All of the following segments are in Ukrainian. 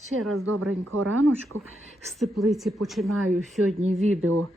Ще раз добренько раночку. З теплиці починаю сьогодні відео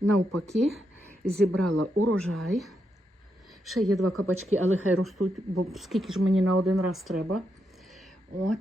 навпаки. Зібрала урожай. Ще є два кабачки, але хай ростуть, бо скільки ж мені на один раз треба. От.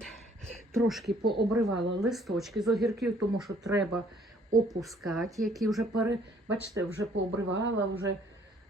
Трошки пообривала листочки з огірків, тому що треба опускати, які вже пере... Бачите, вже пообривала, вже,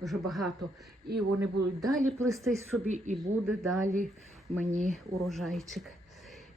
вже багато. І вони будуть далі плестись собі, і буде далі мені урожайчик.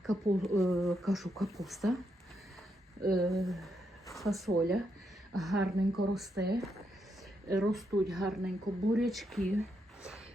Капу... е, кажу, капуста, е, фасоля гарненько росте, ростуть гарненько бурячки.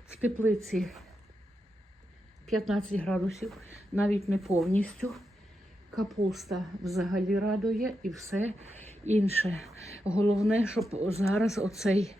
В теплиці 15 градусів, навіть не повністю. Капуста взагалі радує і все інше. Головне, щоб зараз оцей,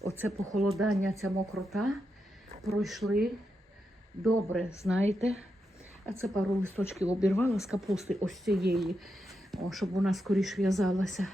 оце похолодання, ця мокрота пройшли добре, знаєте. А це пару листочків обірвала з капусти ось цієї, о, щоб вона скоріш в'язалася.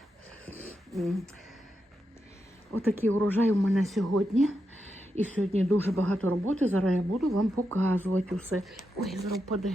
Отакий урожай у мене сьогодні. І сьогодні дуже багато роботи. Зараз я буду вам показувати усе. Ой, зараз впаде.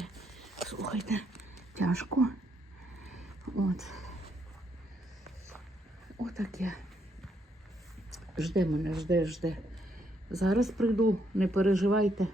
Слухайте, тяжко. От. Отаке. Жде мене, жде, жде. Зараз прийду, не переживайте.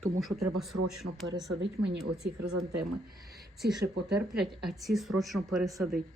Тому що треба срочно пересадити мені оці хризантеми. Ці ще потерплять, а ці срочно пересадить.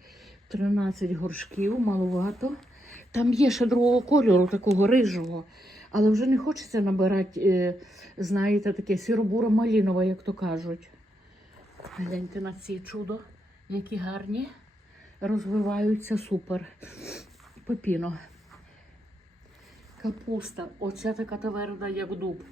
13 горшків, малувато. Там є ще другого кольору, такого рижого, але вже не хочеться набирати, е, знаєте, таке сіробура малінова, як то кажуть. Гляньте на ці чудо, які гарні. Розвиваються супер. Пепіно. Капуста. Оця така тверда, як дуб.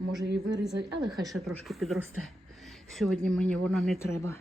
Може її вирізати, але хай ще трошки підросте. Сьогодні мені вона не треба.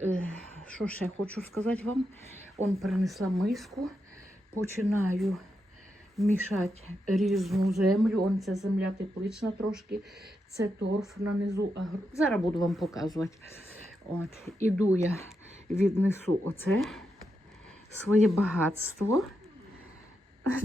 Е, що ще хочу сказати вам? Он принесла миску. Починаю мішати різну землю. Он ця земля теплична трошки. Це торф нанизу. Зараз буду вам показувати. От, іду я віднесу оце своє багатство.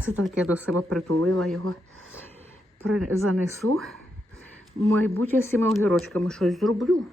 Це так я до себе притулила його. Занесу. Мабуть, з цими огірочками щось зроблю.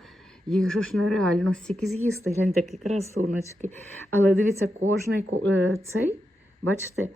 Їх же ж нереально стільки з'їсти. Глянь, такі красуночки. Але дивіться, кожний е, цей, бачите,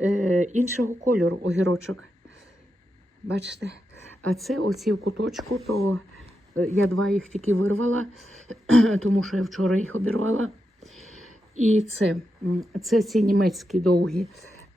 е, іншого кольору огірочок. Бачите? А це оці в куточку, то е, я два їх тільки вирвала, тому що я вчора їх обірвала. І це, це ці німецькі довгі,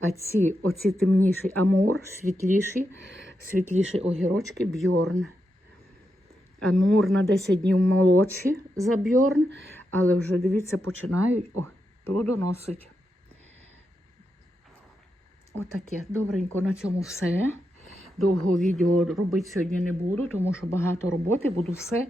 а ці оці темніші амур, світліші, світліші огірочки бьорн. Амур на 10 днів молодші за бьорн, але вже дивіться, починають о, плодоносить. Отаке. Добренько на цьому все. Довго відео робити сьогодні не буду, тому що багато роботи. Буду все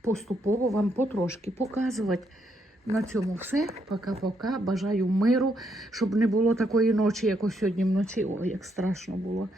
поступово вам потрошки показувати. На цьому все. Пока-пока. Бажаю миру, щоб не було такої ночі, як ось сьогодні вночі. Ой, як страшно було.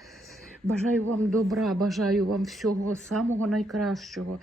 Бажаю вам добра, бажаю вам всього самого найкращого.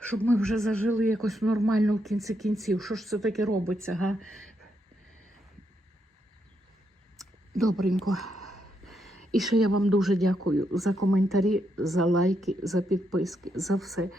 Щоб ми вже зажили якось нормально в кінці кінців. Що ж це таке робиться, га? Добренько. І ще я вам дуже дякую за коментарі, за лайки, за підписки, за все.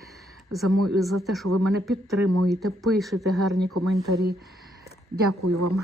За, мою, за те, що ви мене підтримуєте, пишете гарні коментарі. Дякую вам.